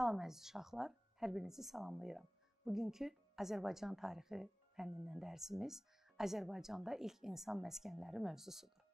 Salam əziz uşaqlar, hər birinizi salamlayıram. Bugünkü Azərbaycan tarixi fənnindən dərsimiz Azərbaycanda ilk insan məskənləri mövzusudur.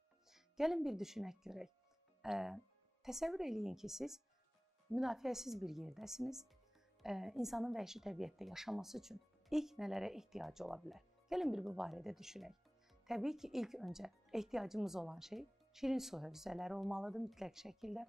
Gəlin bir düşünək görək. Ə, təsəvvür eləyin ki, siz müdafiəsiz bir yerdəsiniz. Ə, insanın vəhşi təbiətdə yaşaması üçün ilk nələrə ehtiyacı ola bilər? Gəlin bir bu barədə düşünək. Təbii ki, ilk öncə ehtiyacımız olan şey şirin su hövzələri olmalıdır mütləq şəkildə.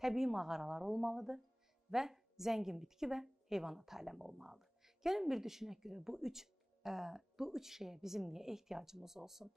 Təbii mağaralar olmalıdır və zəngin bitki və heyvanat aləmi olmalıdır. Gəlin bir düşünək görə bu üç ə, bu üç şeyə bizim niyə ehtiyacımız olsun?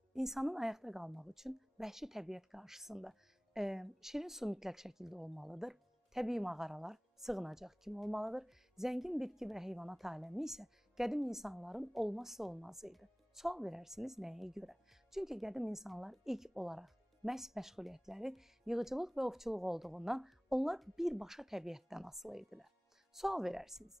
İnsanın ayaqda qalmaq üçün vəhşi təbiət qarşısında ə, şirin su mütləq şəkildə olmalıdır. Təbii mağaralar sığınacaq kimi olmalıdır. Zəngin bitki və heyvanat aləmi isə qədim insanların olmazsa olmazı idi. Sual verərsiniz nəyə görə? Çünki qədim insanlar ilk olaraq məhz məşğuliyyətləri yığıcılıq və ovçuluq olduğundan onlar birbaşa təbiətdən asılı idilər. Sual verərsiniz.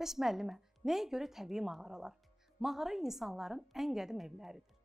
Bəs müəllimə, nəyə görə təbii mağaralar? Mağara insanların ən qədim evləridir.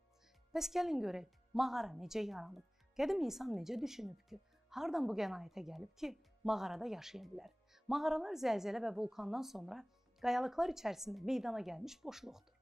Bəs gəlin görək, mağara necə yaranıb? Qədim insan necə düşünüb ki, hardan bu qənaətə gəlib ki, mağarada yaşaya bilər? Mağaralar zəlzələ və vulkandan sonra qayalıqlar içərisində meydana gəlmiş boşluqdur.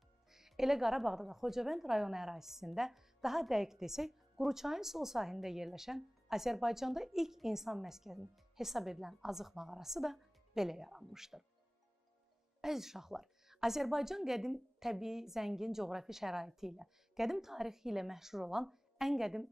Elə Qarabağda da Xocavənd rayonu ərazisində, daha dəqiq desək, Quruçayın sol sahilində yerləşən Azərbaycanda ilk insan məskəni hesab edilən Azıq mağarası da belə yaranmışdır. Əziz uşaqlar, Azərbaycan qədim təbii, zəngin coğrafi şəraiti ilə, qədim tarixi ilə məşhur olan ən qədim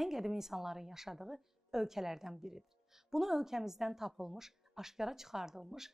ən qədim insanların yaşadığı ölkələrdən biridir. Bunu ölkəmizdən tapılmış, aşkara çıxardılmış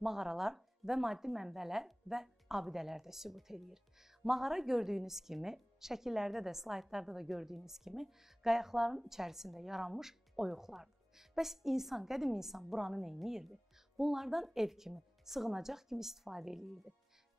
mağaralar və maddi mənbələr və abidələr də sübut eləyir. Mağara gördüyünüz kimi, şəkillərdə də, slaydlarda da gördüyünüz kimi qayaqların içərisində yaranmış oyuqlardır. Bəs insan, qədim insan buranı nə edirdi? Bunlardan ev kimi, sığınacaq kimi istifadə eləyirdi.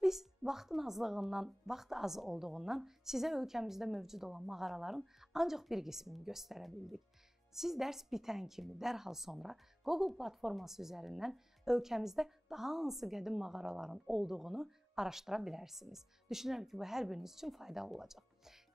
Biz vaxtın azlığından, vaxt az olduğundan sizə ölkəmizdə mövcud olan mağaraların ancaq bir qismini göstərə bildik. Siz dərs bitən kimi dərhal sonra Google platforması üzərindən ölkəmizdə daha hansı qədim mağaraların olduğunu araşdıra bilərsiniz. Düşünürəm ki, bu hər biriniz üçün faydalı olacaq.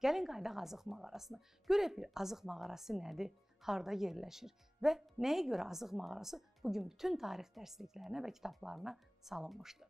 Gəlin qaydaq Azıq mağarasına. Görək bir Azıq mağarası nədir, harda yerləşir və nəyə görə Azıq mağarası bu gün bütün tarix dərsliklərinə və kitablarına salınmışdır.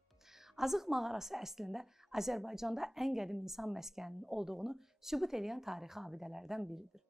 Azıq mağarası əslində Azərbaycanda ən qədim insan məskəninin olduğunu sübut edən tarixi abidələrdən biridir.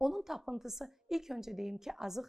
Onun tapıntısı ilk öncə deyim ki, Azıq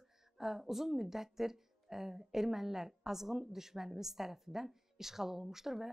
uzun müddətdir ermənilər, azğın düşmənimiz tərəfindən işğal olunmuşdur və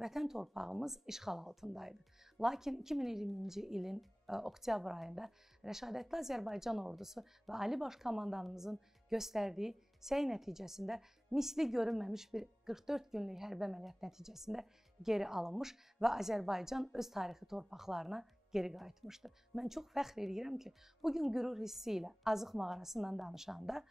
vətən torpağımız işğal altındaydı. Lakin 2020-ci ilin oktyabr ayında Rəşadətli Azərbaycan ordusu və Ali Baş Komandanımızın göstərdiyi səy nəticəsində misli görünməmiş bir 44 günlük hərbi əməliyyat nəticəsində geri alınmış və Azərbaycan öz tarixi torpaqlarına geri qayıtmışdı. Mən çox fəxr edirəm ki, bu gün qürur hissi ilə Azıq mağarasından danışanda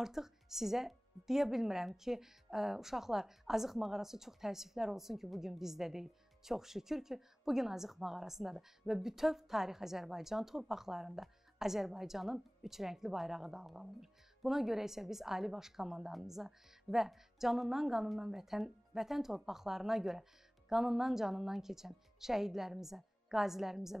artıq sizə deyə bilmirəm ki, ə, uşaqlar Azıq mağarası çox təəssüflər olsun ki, bu gün bizdə deyil. Çox şükür ki, bu gün Azıq mağarasındadır və bütöv tarix Azərbaycan torpaqlarında Azərbaycanın üç rəngli bayrağı dalğalanır. Buna görə isə biz Ali Baş Komandanımıza və canından qanından vətən vətən torpaqlarına görə qanından canından keçən şəhidlərimizə, qazilərimizə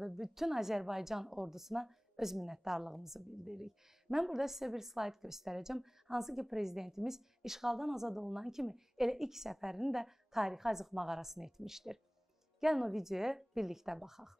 və bütün Azərbaycan ordusuna öz minnətdarlığımızı bildiririk. Mən burada sizə bir slayd göstərəcəm. Hansı ki prezidentimiz işğaldan azad olunan kimi elə ilk səfərini də tarixi Azıq mağarasına etmişdir. Gəlin o videoya birlikdə baxaq.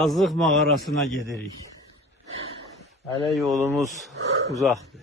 Azıq mağarasına gedirik. Hələ yolumuz uzaqdır.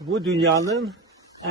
Bu dünyanın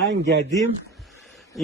ən qədim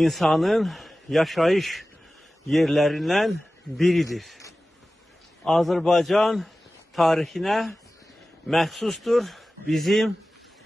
insanın yaşayış yerlərindən biridir. Azərbaycan tarixinə məxsusdur, bizim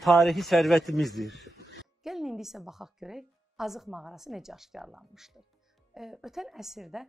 tarixi sərvətimizdir. Gəlin indi isə baxaq görək Azıq mağarası necə aşkarlanmışdır. Ötən əsrdə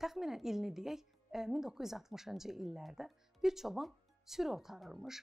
təxminən ilini deyək, 1960-cı illərdə bir çoban sürü otarırmış,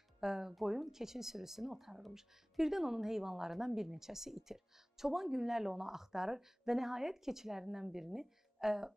qoyun keçin sürüsünü otarırmış. Birdən onun heyvanlarından bir neçəsi itir. Çoban günlərlə onu axtarır və nəhayət keçilərindən birini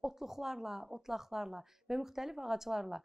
otluqlarla, otlaqlarla və müxtəlif ağaclarla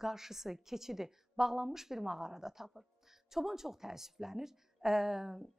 qarşısı, keçidi bağlanmış bir mağarada tapır. Çoban çox təəssüflənir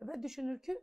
və düşünür ki,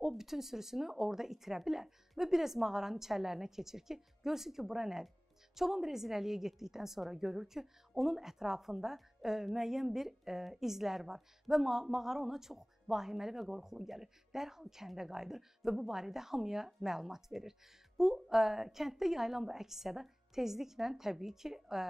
o bütün sürüsünü orada itirə bilər və biraz mağaranın içərilərinə keçir ki, görsün ki, bura nədir. Çoban biraz irəliyə getdikdən sonra görür ki, onun ətrafında ə, müəyyən bir ə, izlər var və ma mağara ona çox vahiməli və qorxulu gəlir. Dərhal kəndə qayıdır və bu barədə hamıya məlumat verir. Bu ə, kənddə yayılan bu əks-səda tezliklə təbii ki, ə,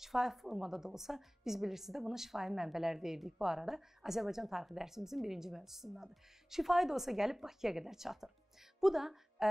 şifahi formada da olsa, biz bilirsiniz də buna şifahi mənbələr deyirdik bu arada. Azərbaycan tarixi dərsimizin birinci mövzusundadır. Şifahi də olsa gəlib Bakıya qədər çatır. Bu da ə,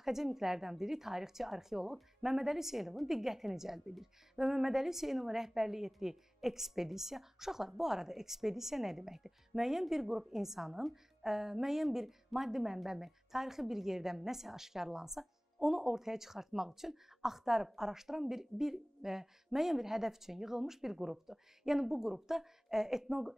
akademiklərdən biri, tarixçi, arxeoloq Məmmədəli Hüseynovun diqqətini cəlb edir. Və Məmmədəli Hüseynovun rəhbərlik etdiyi ekspedisiya, uşaqlar bu arada ekspedisiya nə deməkdir? Müəyyən bir qrup insanın ə, müəyyən bir maddi mənbəmi, tarixi bir yerdən nəsə aşkarlansa, onu ortaya çıxartmaq üçün axtarıb araşdıran bir bir ə, müəyyən bir hədəf üçün yığılmış bir qrupdur. Yəni bu qrupda ə, etnoq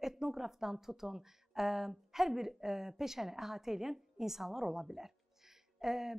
etnoqrafdan tutun, ə, hər bir ə, peşəni əhatə edən insanlar ola bilər.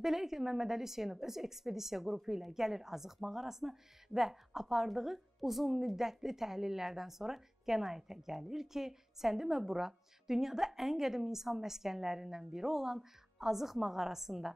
Beləliklə Məmmədəli Hüseynov öz ekspedisiya qrupu ilə gəlir Azıq mağarasına və apardığı uzun müddətli təhlillərdən sonra qənaətə gəlir ki, sən demə bura dünyada ən qədim insan məskənlərindən biri olan Azıq mağarasında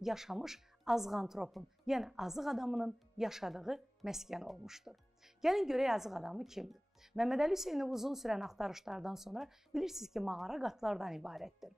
yaşamış azğantropun, yəni azıq adamının yaşadığı məskən olmuşdur. Gəlin görək azıq adamı kimdir? Məmmədəli Hüseynov uzun sürən axtarışlardan sonra bilirsiniz ki, mağara qatlardan ibarətdir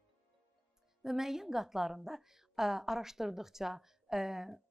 və müəyyən qatlarında araşdırdıqca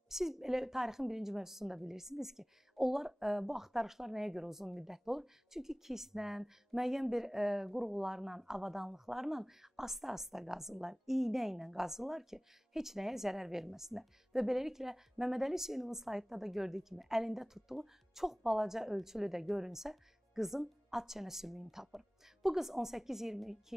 siz elə tarixin birinci mövzusunda bilirsiniz ki, onlar bu axtarışlar nəyə görə uzun müddətli olur? Çünki kislə, müəyyən bir qurğularla, avadanlıqlarla asta-asta qazırlar, iynə ilə qazırlar ki, heç nəyə zərər verməsinlər. Və beləliklə Məmmədəli Hüseynovun slaytda da gördüyü kimi əlində tutduğu çox balaca ölçülü də görünsə, qızın at çənə sümüyünü tapır. Bu qız 18-22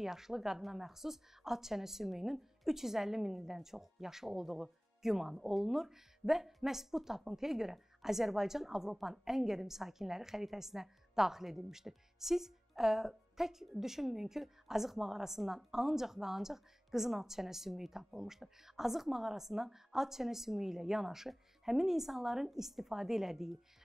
yaşlı qadına məxsus at çənə sümüyünün 350 min ildən çox yaşı olduğu güman olunur və məhz bu tapıntıya görə Azərbaycan Avropanın ən qədim sakinləri xəritəsinə daxil edilmişdir. Siz ə, tək düşünməyin ki, Azıq mağarasından ancaq və ancaq qızın at çənə sümüyü tapılmışdır. Azıq mağarasından at çənə sümüyü ilə yanaşı həmin insanların istifadə elədiyi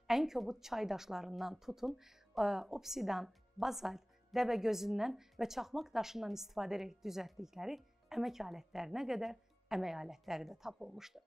ən kobud çay daşlarından tutun, ə, obsidan, bazalt, dəvə gözündən və çaxmaq daşından istifadə edərək düzəltdikləri əmək alətlərinə qədər əmək alətləri də tapılmışdı.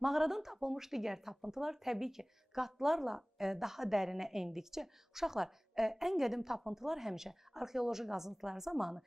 Mağaradan tapılmış digər tapıntılar təbii ki, qatlarla e, daha dərinə endikcə uşaqlar e, ən qədim tapıntılar həmişə arxeoloji qazıntılar zamanı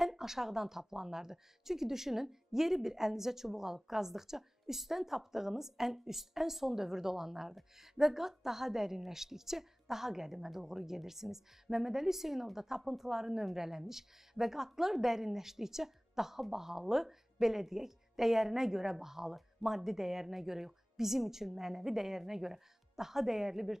ən aşağıdan tapılanlardır. Çünki düşünün, yeri bir əlinizə çubuq alıb qazdıqca üstdən tapdığınız ən üst, ən son dövrdə olanlardır. Və qat daha dərinləşdikcə daha qədimə doğru gedirsiniz. Məmmədəli Hüseynov da tapıntıları nömrələmiş və qatlar dərinləşdikcə daha bahalı, belə deyək, dəyərinə görə bahalı, maddi dəyərinə görə yox, bizim üçün mənəvi dəyərinə görə daha dəyərli bir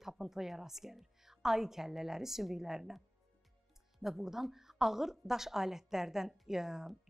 tapıntıya rast gəlir. Ayı kəllələri sümüklərinə. Və burdan ağır daş alətlərdən e,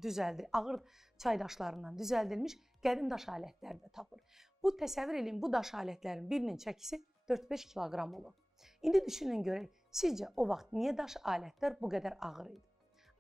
düzəldir, ağır çay daşlarından düzəldilmiş qədim daş alətləri də tapır. Bu təsəvvür eləyin, bu daş alətlərin birinin çəkisi 4-5 kiloqram olur. İndi düşünün görək, sizcə o vaxt niyə daş alətlər bu qədər ağır idi?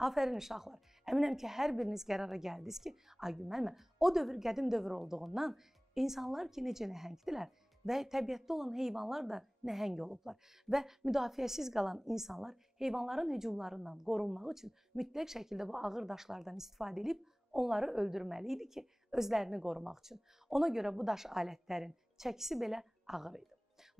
Afərin uşaqlar. Əminəm ki, hər biriniz qərara gəldiniz ki, Aygün müəllimə, o dövr qədim dövr olduğundan insanlar ki, necə nəhəngdilər və təbiətdə olan heyvanlar da nəhəng olublar və müdafiəsiz qalan insanlar heyvanların hücumlarından qorunmaq üçün mütləq şəkildə bu ağır daşlardan istifadə edib onları öldürməli idi ki, özlərini qorumaq üçün. Ona görə bu daş alətlərin çəkisi belə ağır idi.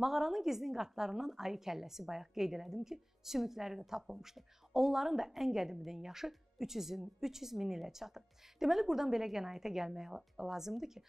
Mağaranın gizlin qatlarından ayı kəlləsi bayaq qeyd elədim ki, sümükləri də tapılmışdır. Onların da ən qədiminin yaşı 300 300 min ilə çatır. Deməli burdan belə qənaətə gəlmək lazımdır ki,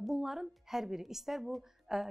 bunların hər biri istər bu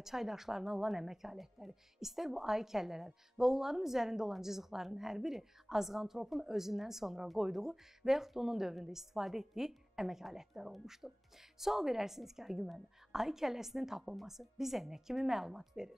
çay daşlarından olan əmək alətləri, istər bu ayı kəllələr və onların üzərində olan cızıqların hər biri azğantropun özündən sonra qoyduğu və yaxud onun dövründə istifadə etdiyi əmək alətləri olmuşdur. Sual verərsiniz ki, müəllim, ayı kəlləsinin tapılması bizə nə kimi məlumat verir?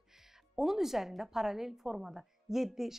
Onun üzərində paralel formada 7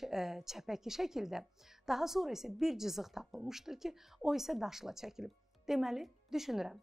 çəpəki şəkildə, daha sonra isə bir cızıq tapılmışdır ki, o isə daşla çəkilib. Deməli, düşünürəm,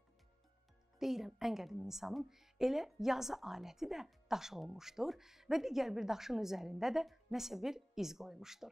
deyirəm ən qədim insanın elə yazı aləti də daş olmuşdur və digər bir daşın üzərində də nəsə bir iz qoymuşdur.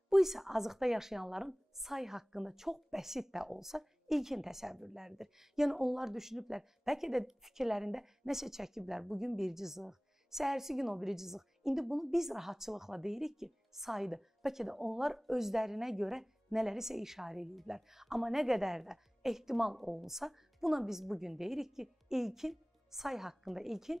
Bu isə azıqda yaşayanların say haqqında çox bəsit də olsa ilkin təsəvvürləridir. Yəni onlar düşünüblər, bəlkə də fikirlərində nəsə çəkiblər. Bu gün bir cızıq, səhərsi gün o biri cızıq. İndi bunu biz rahatçılıqla deyirik ki, saydı. Bəlkə də onlar özlərinə görə nələrisə işarə ediblər. Amma nə qədər də ehtimal olunsa, Buna biz bu gün deyirik ki, ilkin say haqqında ilkin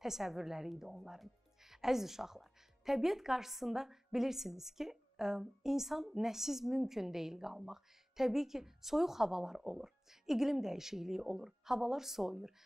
təsəvvürləri idi onların. Əziz uşaqlar, təbiət qarşısında bilirsiniz ki, insan nəsiz mümkün deyil qalmaq. Təbii ki, soyuq havalar olur, iqlim dəyişikliyi olur, havalar soyuyur.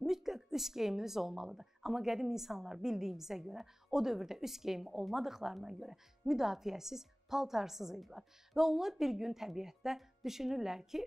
Mütləq üst geyiminiz olmalıdır. Amma qədim insanlar bildiyimizə görə o dövrdə üst geyimi olmadıqlarına görə müdafiəsiz, paltarsız idilər. Və onlar bir gün təbiətdə düşünürlər ki,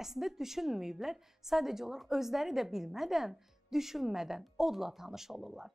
əslində düşünməyiblər, sadəcə olaraq özləri də bilmədən, düşünmədən odla tanış olurlar.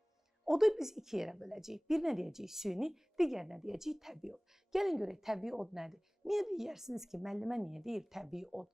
Odu biz iki yerə böləcəyik. Bir nə deyəcəyik? Süni, digərinə deyəcəyik təbii od. Gəlin görək təbii od nədir? Niyə deyirsiniz ki, müəllimə niyə deyir təbii od?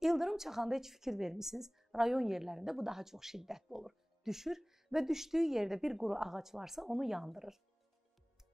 İldırım çaxanda heç fikir vermisiniz? Rayon yerlərində bu daha çox şiddətli olur. Düşür və düşdüyü yerdə bir quru ağac varsa onu yandırır.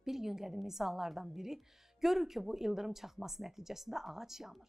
Bir gün qədim insanlardan biri görür ki, bu ildırım çaxması nəticəsində ağac yanır.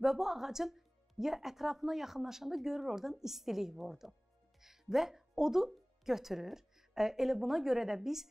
Və bu ağacın ya ətrafına yaxınlaşanda görür oradan istilik vurdu. Və odu götürür Elə buna görə də biz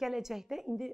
gələcəkdə indi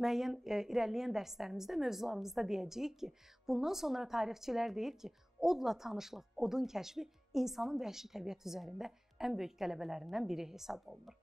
müəyyən irəliləyən dərslərimizdə, mövzularımızda deyəcəyik ki, bundan sonra tarixçilər deyir ki, odla tanışlıq, odun kəşfi insanın vəhşi təbiət üzərində ən böyük qələbələrindən biri hesab olunur.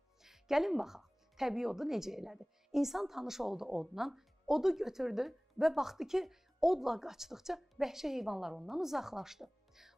Gəlin baxaq, təbii odu necə elədi? İnsan tanış oldu odla, odu götürdü və baxdı ki, odla qaçdıqca vəhşi heyvanlar ondan uzaqlaşdı.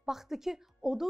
Baxdı ki, odu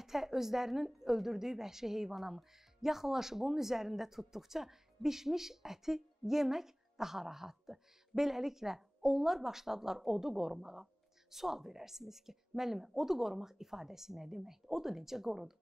ətə özlərinin öldürdüyü vəhşi heyvana mı yaxınlaşıb onun üzərində tutduqca bişmiş əti yemək daha rahatdır. Beləliklə onlar başladılar odu qorumağa. Sual verərsiniz ki, müəllimə, odu qorumaq ifadəsi nə deməkdir? Odu necə qorudu?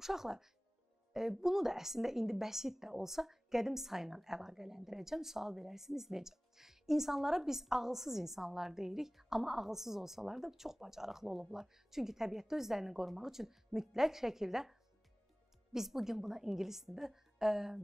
Uşaqlar, bunu da əslində indi bəsit də olsa qədim sayla əlaqələndirəcəm. Sual verərsiniz necə? İnsanlara biz ağılsız insanlar deyirik, amma ağılsız olsalar da çox bacarıqlı olublar. Çünki təbiətdə özlərini qorumaq üçün mütləq şəkildə Biz bu gün buna ingilis dilində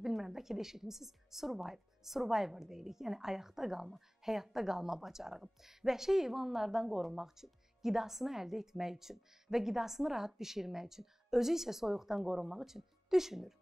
bilmirəm bəlkə də eşitmisiniz, survive, survivor deyirik. Yəni ayaqda qalma, həyatda qalma bacarığı. Vəhşi heyvanlardan qorunmaq üçün, qidasını əldə etmək üçün və qidasını rahat bişirmək üçün, özü isə soyuqdan qorunmaq üçün düşünür.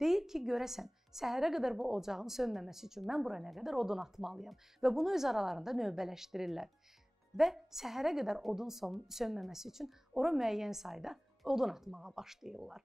Deyir ki, görəsən, səhərə qədər bu ocağın sönməməsi üçün mən bura nə qədər odun atmalıyam və bunu öz aralarında növbələşdirirlər. Və səhərə qədər odun sönməməsi üçün ora müəyyən sayda odun atmağa başlayırlar.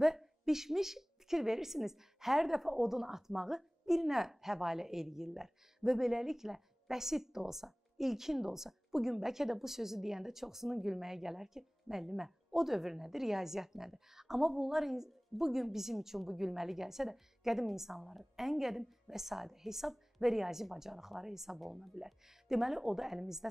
Və bişmiş fikir verirsiniz, hər dəfə odun atmağı birinə həvalə eləyirlər və beləliklə bəsit də olsa, ilkin də olsa, bu gün bəlkə də bu sözü deyəndə çoxsunun gülməyə gələr ki, müəllimə, o dövr nədir, riyaziyyat nədir? Amma bunlar bu gün bizim üçün bu gülməli gəlsə də qədim insanların ən qədim və sadə hesab və riyazi bacarıqları hesab oluna bilər. Deməli, odu əlimizdə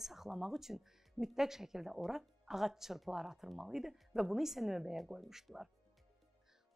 saxlamaq üçün mütləq şəkildə ora ağac çırpıları atılmalı idi və bunu isə növbəyə qoymuşdular.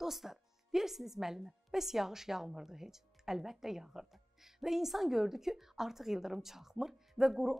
Dostlar, deyirsiniz müəllimə, bəs yağış yağmırdı heç? Əlbəttə yağırdı. Və insan gördü ki, artıq ildırım çaxmır və quru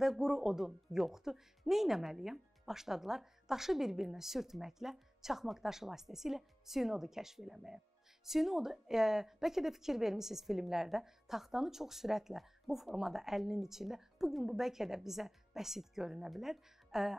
və quru odun yoxdur. Nə etməliyəm? Başladılar daşı bir-birinə sürtməklə, çaxmaq daşı vasitəsilə süni odu kəşf eləməyə. Süni odu, e, bəlkə də fikir vermisiniz filmlərdə, taxtanı çox sürətlə bu formada əlinin içində. Bu gün bu bəlkə də bizə bəsit görünə bilər,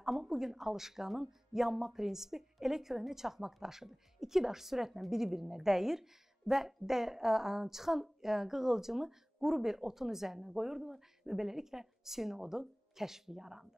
Amma bu gün alışqanın yanma prinsipi elə köhnə çaxmaq daşıdır. İki daş sürətlə biri-birinə dəyir və də, çıxan qığılcımı quru bir otun üzərinə qoyurdular və beləliklə süni odun kəşfi yarandı.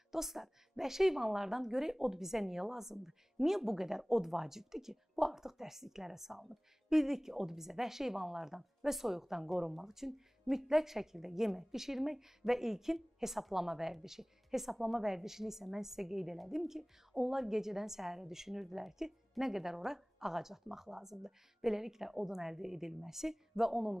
Dostlar, vəhşi heyvanlardan görək od bizə niyə lazımdır? Niyə bu qədər od vacibdir ki, bu artıq dərsliklərə salınır. Bildik ki, od bizə vəhşi heyvanlardan və soyuqdan qorunmaq üçün mütləq şəkildə yemək bişirmək və ilkin hesablama vərdişi. Hesablama vərdişini isə mən sizə qeyd elədim ki, onlar gecədən səhərə düşünürdülər ki, nə qədər ora ağac atmaq lazımdır. Beləliklə odun əldə edilməsi və onun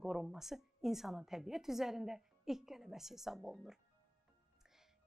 qorunması insanın təbiət üzərində ilk qələbəsi hesab olunur.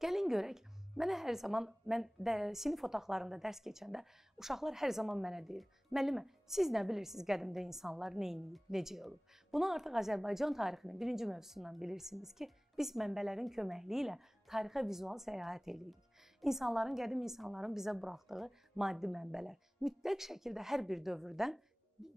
Gəlin görək. Mənə hər zaman mən də, sinif otaqlarında dərs keçəndə uşaqlar hər zaman mənə deyir: "Müəllimə, siz nə bilirsiniz qədimdə insanlar nə edib, necə olub?" Bunu artıq Azərbaycan tarixinin birinci mövzusundan bilirsiniz ki, biz mənbələrin köməkliyi ilə tarixə vizual səyahət edirik. İnsanların, qədim insanların bizə buraxdığı maddi mənbələr mütləq şəkildə hər bir dövrdən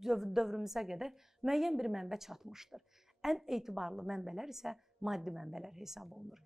dövrümüzə qədər müəyyən bir mənbə çatmışdır. Ən etibarlı mənbələr isə maddi mənbələr hesab olunur.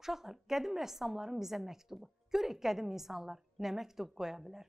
Uşaqlar, qədim rəssamların bizə məktubu. Görək qədim insanlar nə məktub qoya bilər.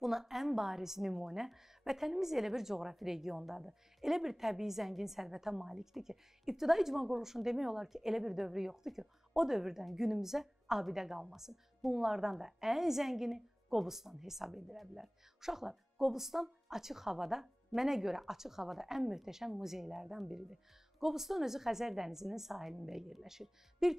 Buna ən bariz nümunə vətənimiz elə bir coğrafi regiondadır. Elə bir təbii zəngin sərvətə malikdir ki, ibtidai icma quruluşunun demək olar ki, elə bir dövrü yoxdur ki, o dövrdən günümüzə abidə qalmasın. Bunlardan da ən zəngini Qobustan hesab edilə bilər. Uşaqlar, Qobustan açıq havada, mənə görə açıq havada ən möhtəşəm muzeylərdən biridir. Qobustan özü Xəzər dənizinin sahilində yerləşir. Bir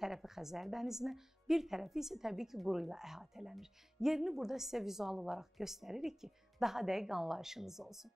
tərəfi Xəzər dənizinə, bir tərəfi isə təbii ki, quru ilə əhatələnir. Yerini burada sizə vizual olaraq göstəririk ki, daha dəqiq anlayışınız olsun.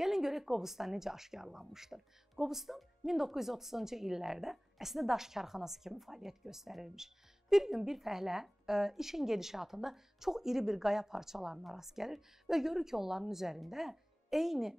Gəlin görək Qobustan necə aşkarlanmışdır. Qobustan 1930-cu illərdə əslində daş karxanası kimi fəaliyyət göstərirmiş. Bir gün bir fəhlə ə, e, işin gedişatında çox iri bir qaya parçalarına rast gəlir və görür ki, onların üzərində eyni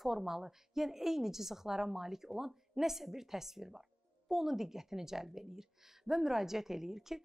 formalı, yəni eyni cızıqlara malik olan nəsə bir təsvir var. Bu onun diqqətini cəlb eləyir və müraciət eləyir ki,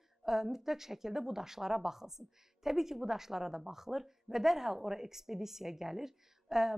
mütləq şəkildə bu daşlara baxılsın. Təbii ki, bu daşlara da baxılır və dərhal ora ekspedisiya gəlir.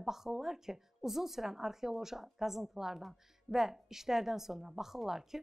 Baxırlar ki, uzun sürən arxeoloji qazıntılardan və işlərdən sonra baxırlar ki,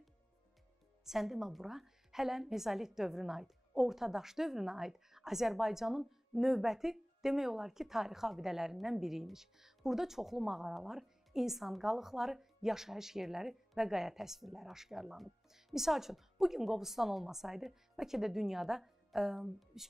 sən demə bura hələ mezolit dövrünə aid, orta daş dövrünə aid Azərbaycanın növbəti demək olar ki, tarixi abidələrindən biri imiş. Burada çoxlu mağaralar, insan qalıqları, yaşayış yerləri və qaya təsvirləri aşkarlanıb. Misal üçün, bu gün Qobustan olmasaydı, bəlkə də dünyada ə,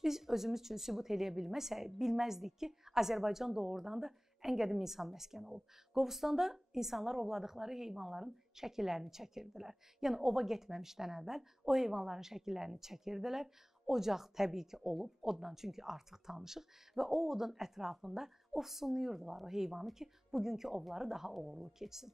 biz özümüz üçün sübut eləyə bilməsək, bilməzdik ki, Azərbaycan doğrudan da ən qədim insan məskəni olub. Qobustanda insanlar ovladıkları heyvanların şəkillərini çəkirdilər. Yəni ova getməmişdən əvvəl o heyvanların şəkillərini çəkirdilər. Ocaq təbii ki olub, odla çünki artıq tanışıq və o odun ətrafında ofsunlayırdılar o heyvanı ki, bugünkü ovları daha uğurlu keçsin.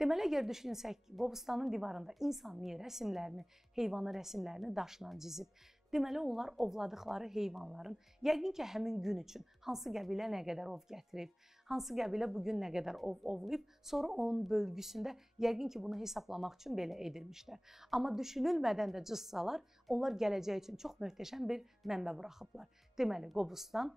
Deməli, əgər düşünsək ki, Qobustanın divarında insan niyə rəsmlərini, heyvanı rəsmlərini daşla cizib, Deməli onlar ovladıkları heyvanların yəqin ki, həmin gün üçün hansı qəbilə nə qədər ov gətirib, hansı qəbilə bu gün nə qədər ov ovlayıb, sonra onun bölgüsündə yəqin ki, bunu hesablamaq üçün belə edilmişlər. Amma düşünülmədən də cızsalar, onlar gələcək üçün çox möhtəşəm bir mənbə buraxıblar. Deməli, Qobustan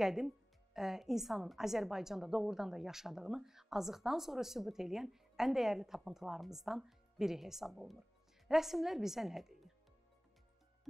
qədim ə, e, insanın Azərbaycanda doğrudan da yaşadığını azıqdan sonra sübut edən ən dəyərli tapıntılarımızdan biri hesab olunur. Rəsmlər bizə nə deyir?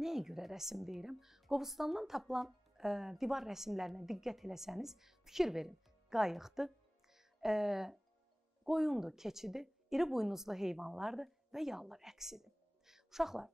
Nəyə görə rəsm deyirəm? Qobustandan tapılan ə, e, divar rəsmlərinə diqqət eləsəniz, fikir verin. Qayıqdır, ə, e, qoyundur, keçidir, iri buynuzlu heyvanlardır və yallı rəqsidir. Uşaqlar,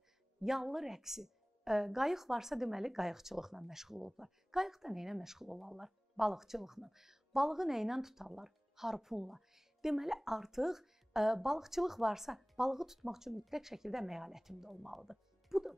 yallı rəqsi ə, e, qayıq varsa deməli qayıqçılıqla məşğul olublar. Qayıqda nə ilə məşğul olarlar? Balıqçılıqla. Balığı nə ilə tutarlar? Harpunla. Deməli artıq ə, balıqçılıq varsa, balığı tutmaq üçün mütləq şəkildə əmək alətində olmalıdır.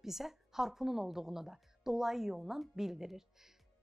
Bizə harpunun olduğunu da dolayı yolla bildirir.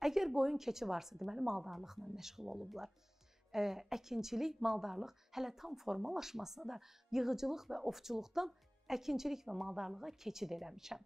Əgər qoyun keçi varsa, deməli maldarlıqla məşğul olublar. Əkinçilik, maldarlıq hələ tam formalaşmasına da yığıcılıq və ovçuluqdan əkinçilik və maldarlığa keçid eləmişəm.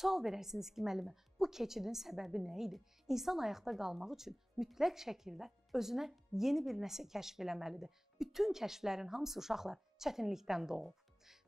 Sual verərsiniz ki, müəllimə, bu keçidin səbəbi nə idi? İnsan ayaqda qalmaq üçün mütləq şəkildə özünə yeni bir nəsə kəşf eləməlidir. Bütün kəşflərin hamısı uşaqlar çətinlikdən doğub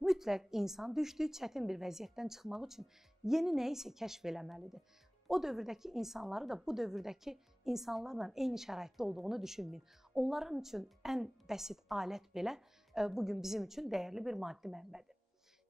mütləq insan düşdüyü çətin bir vəziyyətdən çıxmaq üçün yeni nə isə kəşf eləməlidir. O dövrdəki insanları da bu dövrdəki insanlarla eyni şəraitdə olduğunu düşünməyin. Onların üçün ən bəsit alət belə e, bu gün bizim üçün dəyərli bir maddi mənbədir.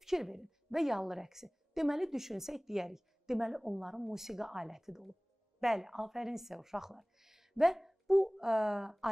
Fikir verin və yallı rəqsi. Deməli düşünsək deyərik, deməli onların musiqi aləti də olub. Bəli, afərin sizə uşaqlar. Və bu ə, e,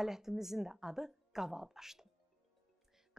alətimizin də adı qavaldaşdır.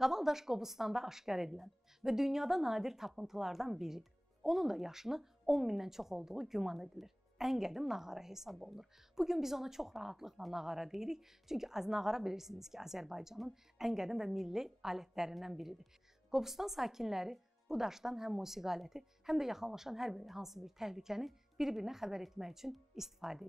Qavaldaş Qobustanda aşkar edilən və dünyada nadir tapıntılardan biridir. Onun da yaşını 10 mindən çox olduğu güman edilir. Ən qədim nağara hesab olunur. Bu gün biz ona çox rahatlıqla nağara deyirik. Çünki nağara bilirsiniz ki, Azərbaycanın ən qədim və milli alətlərindən biridir. Qobustan sakinləri bu daşdan həm musiqi aləti, həm də yaxınlaşan hər bir hansı bir təhlükəni bir-birinə xəbər etmək üçün istifadə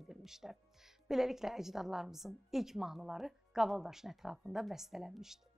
edilmişdir. Beləliklə əcdadlarımızın ilk mahnıları qaval daşının ətrafında bəstələnmişdir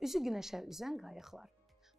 üzü günəşə üzən qayıqlar.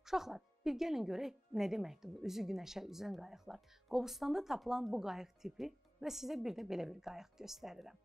Uşaqlar, bir gəlin görək nə deməkdir bu üzü günəşə üzən qayıqlar. Qobustanda tapılan bu qayıq tipi və sizə bir də belə bir qayıq göstərirəm.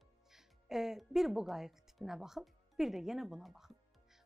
Bir bu qayıq tipinə baxın, bir də yenə buna baxın.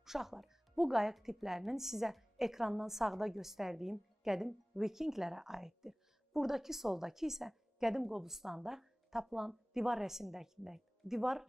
Uşaqlar, bu qayıq tiplərinin sizə ekrandan sağda göstərdiyim qədim vikinglərə aiddir. Buradakı soldakı isə qədim Qobustanda tapılan divar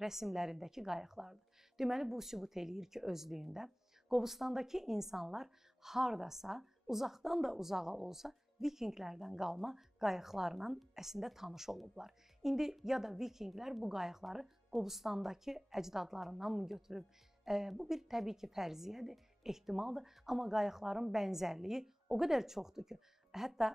rəsmlərindəki qayıqlardır. Deməli bu sübut eləyir ki, özlüyündə Qobustandakı insanlar hardasa, uzaqdan da uzağa olsa vikinglərdən qalma qayıqlarla əslində tanış olublar. İndi ya da vikinglər bu qayıqları Qobustandakı əcdadlarından mı götürüb? E, bu bir təbii ki, fərziyyədir, ehtimaldır, amma qayıqların bənzərliyi o qədər çoxdur ki, hətta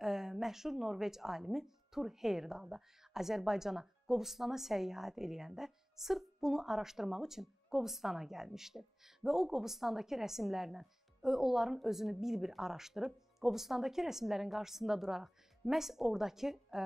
e, məşhur Norveç alimi Artur Heyerdalda Azərbaycana, Qobustana səyahət edəndə sırf bunu araşdırmaq üçün Qobustana gəlmişdi. Və o Qobustandakı rəsmlərlə onların özünü bir-bir araşdırıb, Qobustandakı rəsmlərin qarşısında duraraq məhz oradakı ə,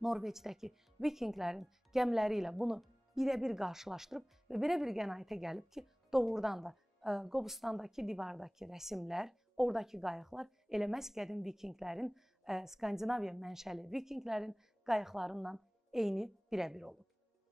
Norveçdəki vikinglərin gəmiləri ilə bunu birə-bir qarşılaşdırıb və belə bir qənaətə gəlib ki, doğrudan da ə, Qobustandakı divardakı rəsmlər, oradakı qayıqlar elə məhz qədim vikinglərin, ə, Skandinaviya mənşəli vikinglərin qayıqlarından eyni birə-bir olub.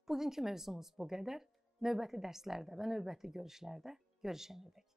Bugünkü mövzumuz bu qədər. Növbəti dərslərdə və növbəti görüşlərdə görüşənədək.